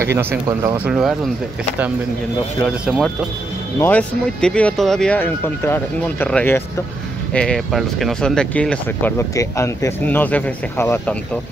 Aquí nos encontramos un lugar donde están vendiendo flores de muertos. No es muy típico todavía encontrar en Monterrey esto. Eh, para los que no son de aquí, les recuerdo que antes no se festejaba tanto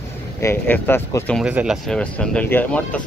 eh, estas costumbres de la celebración del Día de Muertos.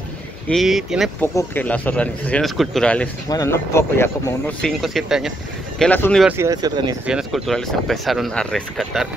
Y tiene poco que las organizaciones culturales, bueno, no poco, ya como unos 5 o 7 años, que las universidades y organizaciones culturales empezaron a rescatar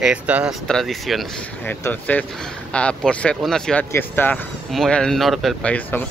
estas tradiciones. Entonces, ah, por ser una ciudad que está muy al norte del país, estamos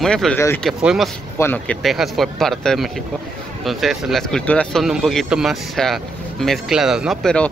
muy influenciados y que fuimos, bueno, que Texas fue parte de México, entonces las culturas son un poquito más ah, mezcladas, ¿no? Pero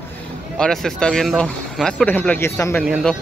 ahora se está viendo más, por ejemplo, aquí están vendiendo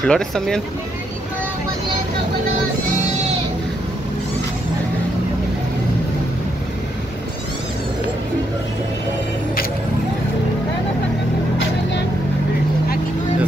flores también.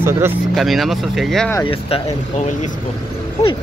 Nosotros caminamos hacia allá, ahí está el obelisco. Uy,